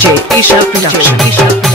DJ Isha Production. Isha Production.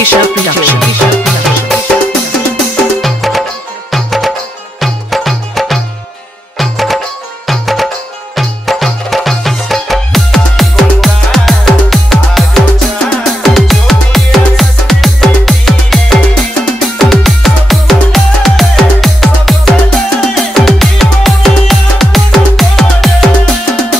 Isha Production.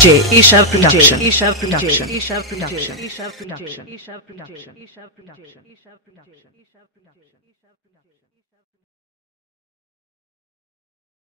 DJ Isha Production. Isha Production. Isha Production. Isha Production. Isha Production. Isha Production. Isha Production. Isha Production.